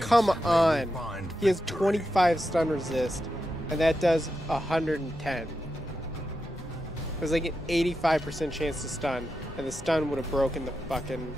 Come on. He has 25 stun resist, and that does 110. There's like an 85% chance to stun, and the stun would have broken the fucking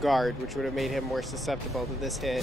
guard, which would have made him more susceptible to this hit.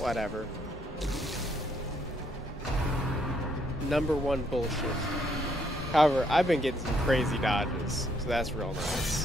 Whatever. Number one bullshit. However, I've been getting some crazy dodges, so that's real nice.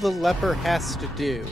The leper has to do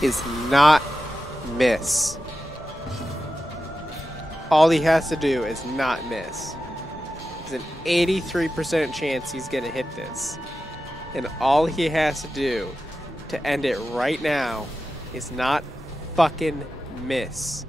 is not miss. All he has to do is not miss. There's an 83% chance he's going to hit this. And all he has to do to end it right now is not fucking miss.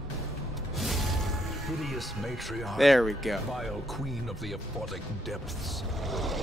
Hideous matriarch. There we go. Vile queen of the aphotic depths.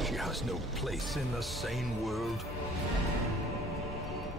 She has no place in the sane world.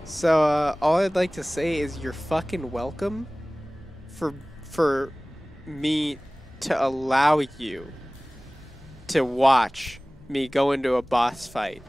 So uh, all I'd like to say is you're fucking welcome for for me to allow you to watch me go into a boss fight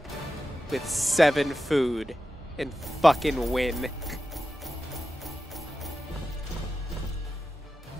with seven food and fucking win.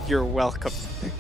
You're welcome.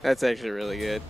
That's actually really good.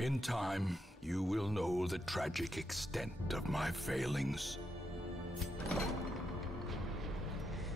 In time, you will know the tragic extent of my failings.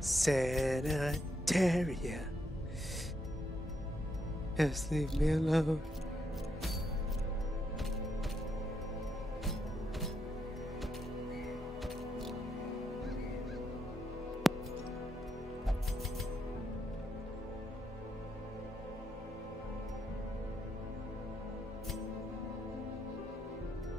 Sanitaria. Just leave me alone.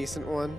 Decent one.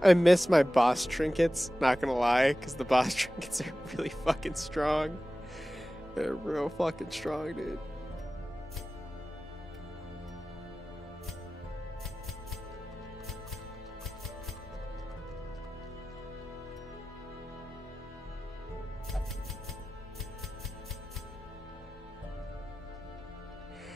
I miss my boss trinkets, not gonna lie, because the boss trinkets are really fucking strong. They're real fucking strong, dude.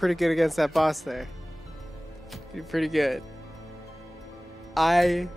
Pretty good against that boss there. Did pretty good. I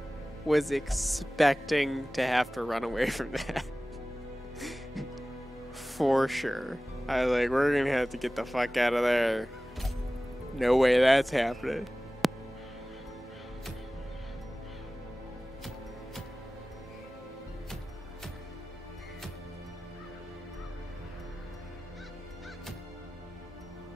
was expecting to have to run away from that. For sure. I was like, we're gonna have to get the fuck out of there. No way that's happening.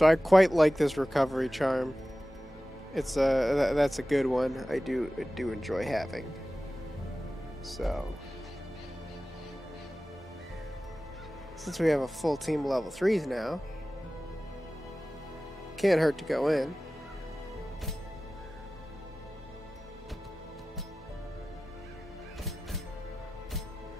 So I quite like this recovery charm. It's a th- that's a good one. I do I do enjoy having. So since we have a full team level threes now, can't hurt to go in.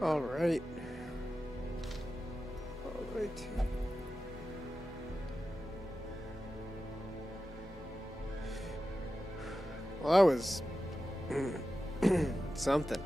All right. All right. Well, that was something.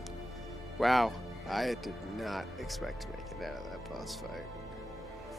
Wow, I did not expect to make it out of that boss fight.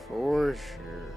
For sure.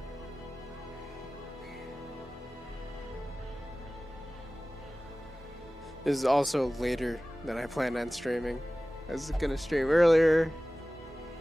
This is also later than I planned on streaming. I was gonna stream earlier,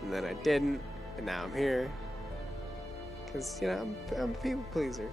and then I didn't, and now I'm here. Cause you know I'm, I'm a people pleaser.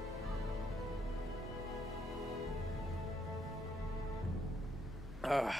Ugh.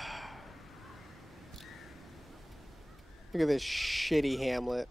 Look at this shitty Hamlet.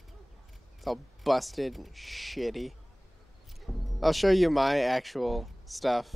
It's all busted and shitty. I'll show you my actual stuff.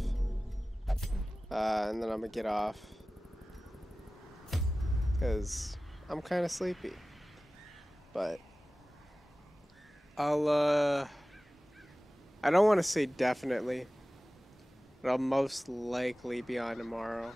Uh, and then I'm gonna get off. Because I'm kind of sleepy. But I'll, uh, I don't want to say definitely, but I'll most likely be on tomorrow.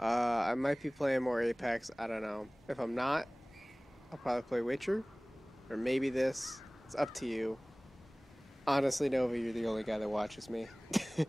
Uh, I might be playing more Apex. I don't know. If I'm not, I'll probably play Witcher, or maybe this. It's up to you. Honestly, Nova, you're the only guy that watches me.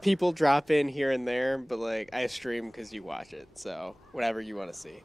People drop in here and there, but like I stream because you watch it. So whatever you want to see.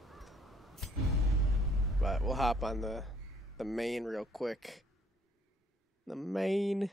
But we'll hop on the the main real quick. The main.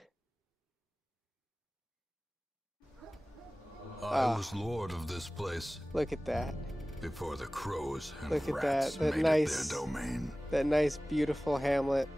I Ah. was lord of this place Look at that. before the crows and Look at rats that, that made nice- domain. That nice, beautiful Hamlet.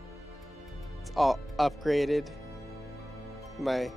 It's all upgraded. My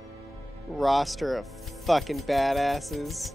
roster of fucking badasses.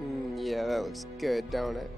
Mm, yeah, that looks good, don't it?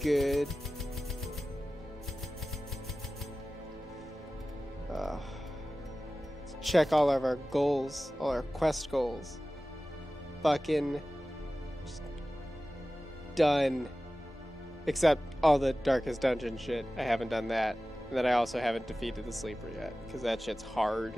Good. Uh, let's check all of our goals, all our quest goals. Fucking done. Except all the Darkest Dungeon shit. I haven't done that. Then I also haven't defeated the Sleeper yet, because that shit's hard.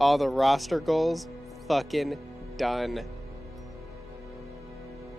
All the roster goals, fucking done.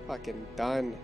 Fucking done.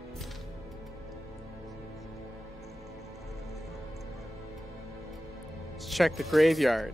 Let's check the graveyard.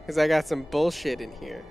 Because I got some bullshit in here.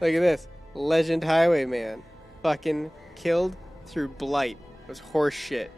Look at this. Legend Highwayman. Fucking killed through blight. It was horse shit.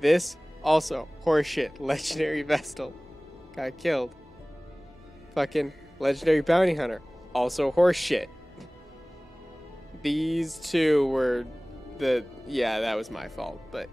This also horse shit. Legendary Vestal. Got killed. Fucking legendary bounty hunter. Also horse shit. These two were the yeah, that was my fault, but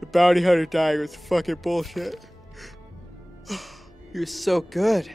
the bounty hunter dying was fucking bullshit. he was so good.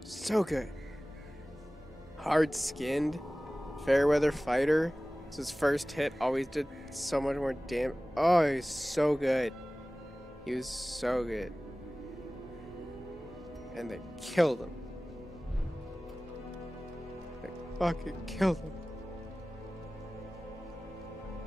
So good. Hard skinned. fair weather fighter. So his first hit always did so much more damage. Oh, he's so good. He was so good. And they killed him. They fucking killed him.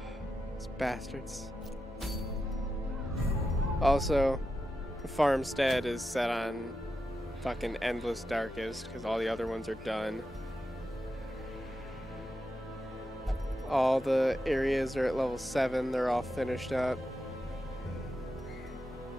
These bastards. Also, the farmstead is set on fucking endless darkest because all the other ones are done. All the areas are at level 7, they're all finished up.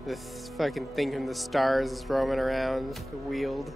This fucking thing from the stars is roaming around, the Weald.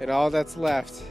And all that's left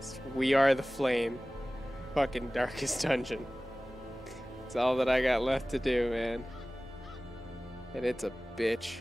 is We Are the Flame. Fucking darkest dungeon. It's all that I got left to do, man. And it's a bitch.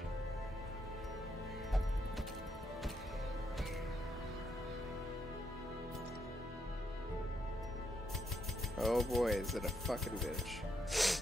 Oh boy, is it a fucking bitch.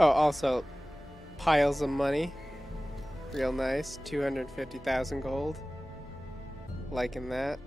Oh, also, piles of money. Real nice. 250,000 gold. Liking that.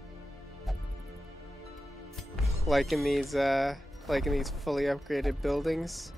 Liking these, uh, liking these fully upgraded buildings.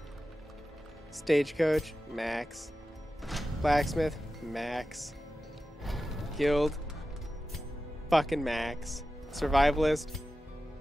Stagecoach, max. Blacksmith, max. Guild, fucking max. Survivalist,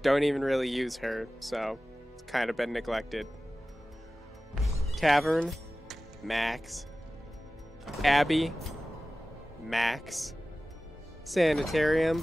don't even really use her, so it's kind of been neglected. Tavern, max. Abbey, max. sanitarium.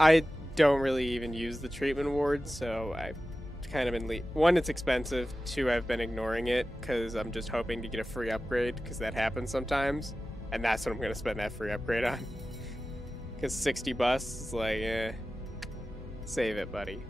I don't really even use the treatment ward, so I've kind of been le- one. It's expensive. Two, I've been ignoring it because I'm just hoping to get a free upgrade because that happens sometimes, and that's what I'm gonna spend that free upgrade on. Because 60 bucks is like, eh, save it, buddy.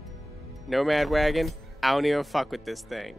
Nomad wagon. I don't even fuck with this thing.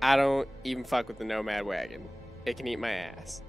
I don't even fuck with the Nomad wagon. It can eat my ass.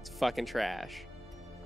It's fucking trash.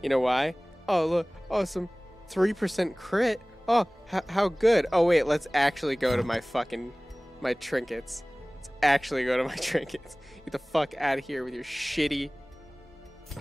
You know why? Oh look, some three percent crit. Oh, how good. Oh wait, let's actually go to my fucking my trinkets. Let's actually go to my trinkets. Get the fuck out of here with your shitty,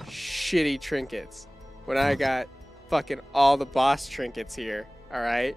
shitty trinkets. When I got fucking all the boss trinkets here. All right,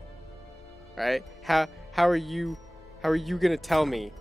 all right. How how are you? How are you gonna tell me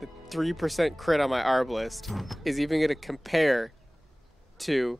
the three percent crit on my arbalest is even gonna compare to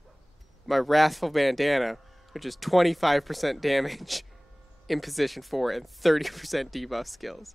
my wrathful bandana, which is 25% damage in position four and 30% debuff skills.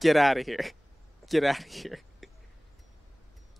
Get out of here. Get out of here.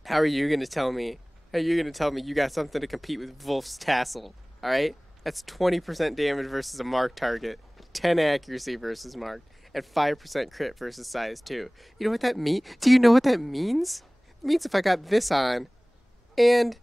How are you gonna tell me? How are gonna tell me you got something to compete with Wolf's Tassel? All right, that's 20% damage versus a marked target, 10 accuracy versus marked, and 5% crit versus size two. You know what that means? Do you know what that means? It means if I got this on, and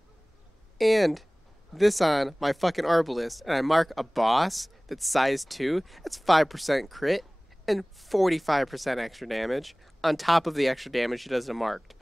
and this on my fucking arbalest and I mark a boss that's size 2, that's 5% crit and 45% extra damage on top of the extra damage he does to marked.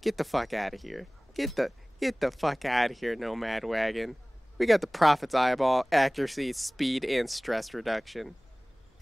Get the fuck out of here. Get the get the fuck out of here, Nomad Wagon. We got the Prophet's Eyeball, accuracy, speed, and stress reduction.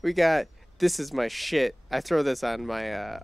We got this is my shit. I throw this on my uh,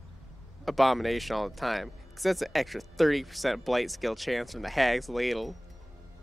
abomination all the time. Because that's an extra 30% blight skill chance from the Hag's Ladle.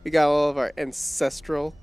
We got all of our ancestral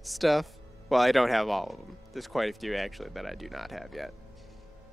stuff. Well, I don't have all of them. There's quite a few actually that I do not have yet.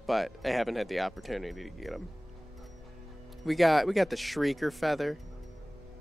But I haven't had the opportunity to get them. We got we got the Shrieker feather.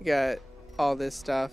Got all this stuff.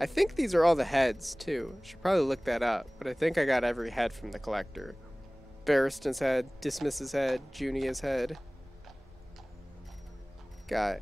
I think these are all the heads too. Should probably look that up, but I think I got every head from the collector. Barristan's head, Dismas's head, Junia's head. Got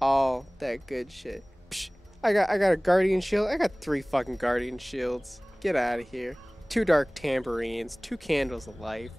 all that good shit. Psh, I got I got a guardian shield. I got three fucking guardian shields. Get out of here. Two dark tambourines, two candles of life.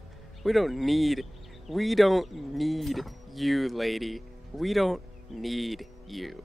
We don't need we don't need you, lady. We don't need you.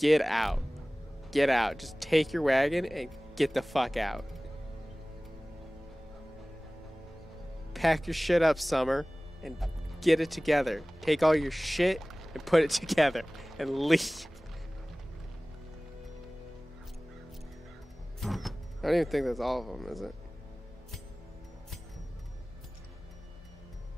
Get out. Get out. Just take your wagon and get the fuck out. Pack your shit up, Summer, and get it together. Take all your shit and put it together and leave. I don't even think that's all of them, is it?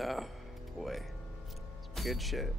Oh, boy. It's Good shit.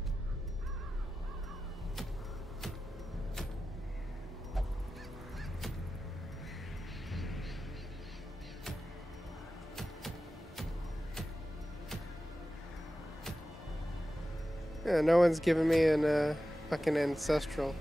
Yeah, no one's giving me an uh, fucking ancestral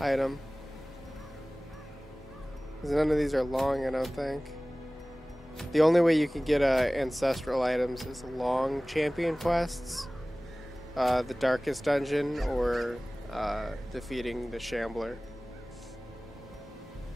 item. 'Cause none of these are long, I don't think. The only way you can get uh, ancestral items is long champion quests, uh, the darkest dungeon, or uh, defeating the shambler.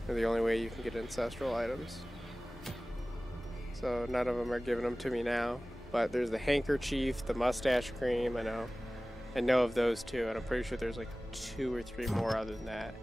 They're the only way you can get ancestral items. So none of them are giving them to me now. But there's the handkerchief, the mustache cream. I know. I know of those two, and I'm pretty sure there's like two or three more other than that.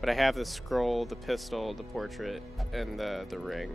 But I have the scroll, the pistol, the portrait, and the the ring.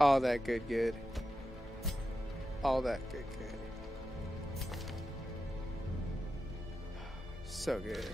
All that good, good. All that good, good. So good.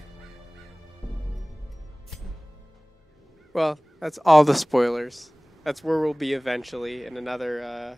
Well, that's all the spoilers. That's where we'll be eventually in another uh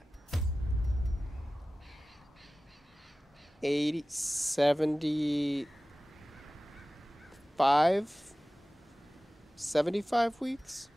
75 75 weeks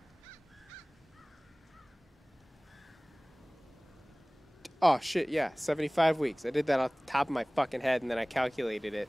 Oh shit, yeah, 75 weeks. I did that off the top of my fucking head and then I calculated it.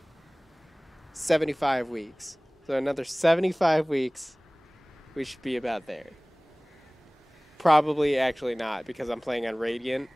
75 weeks. So another 75 weeks we should be about there. Probably actually not because I'm playing on Radiant,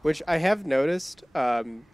which I have noticed um,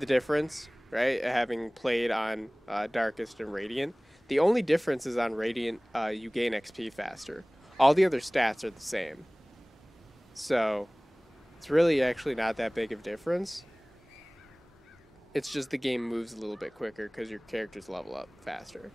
the difference right? Having played on uh, Darkest and Radiant, the only difference is on Radiant, uh, you gain XP faster. All the other stats are the same. So, it's really actually not that big of a difference. It's just the game moves a little bit quicker because your characters level up faster.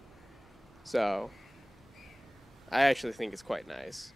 So, I actually think it's quite nice.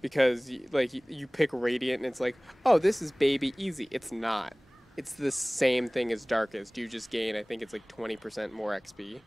Because, like, you pick Radiant and it's like, oh, this is baby easy. It's not. It's the same thing as Darkest. You just gain, I think it's like 20% more XP.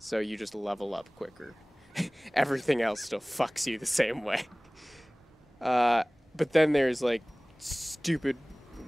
So you just level up quicker. Everything else still fucks you the same way. Uh, but then there's like stupid,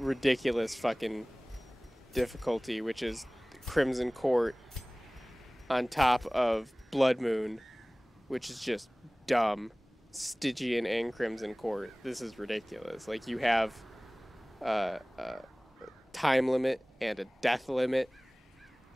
ridiculous fucking difficulty, which is Crimson Court on top of Blood Moon, which is just dumb. Stygian and Crimson Court. This is ridiculous. Like you have uh, a time limit and a death limit,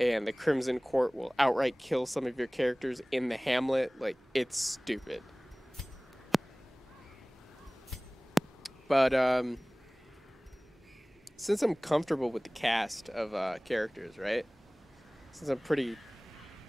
and the Crimson Court will outright kill some of your characters in the Hamlet. Like it's stupid. But um, since I'm comfortable with the cast of uh, characters, right? Since I'm pretty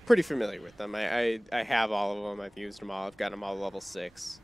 pretty familiar with them, I, I, I have all of them. I've used them all. I've got them all level six.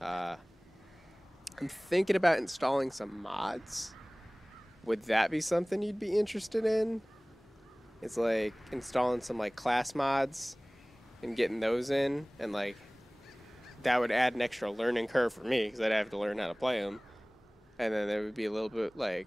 Uh, I'm thinking about installing some mods. Would that be something you'd be interested in? It's like installing some like class mods and getting those in, and like that would add an extra learning curve for me because I'd have to learn how to play them and then there would be a little bit like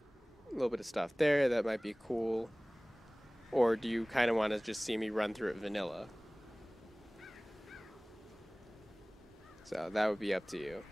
a little bit of stuff there that might be cool. Or do you kind of want to just see me run through it vanilla? So that would be up to you.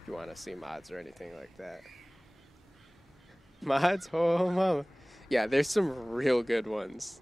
If you want to see mods or anything like that mods yeah there's some real good ones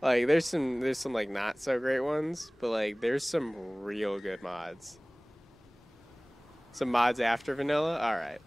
like there's some there's some like not so great ones but like there's some real good mods some mods after vanilla all right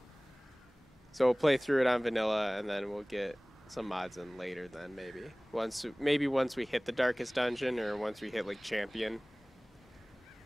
so we'll play through it on vanilla, and then we'll get some mods in later. Then maybe once maybe once we hit the darkest dungeon, or once we hit like champion.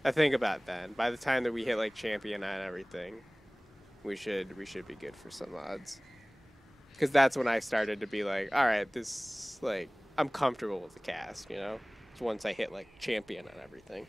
I think about that. By the time that we hit like champion and everything, we should we should be good for some mods. Because that's when I started to be like, all right, this like I'm comfortable with the cast, you know. It's once I hit like champion and everything.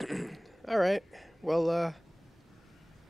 all right. Well, uh,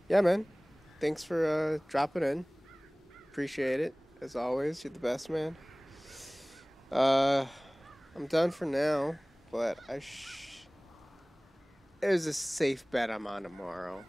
yeah, man thanks for uh, dropping in. Appreciate it as always. You're the best man. Uh, I'm done for now, but I sh- there's a safe bet I'm on tomorrow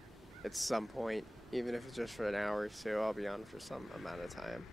at some point, even if it's just for an hour or two. I'll be on for some amount of time.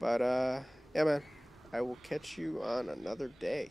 But uh, yeah, man, I will catch you on another day.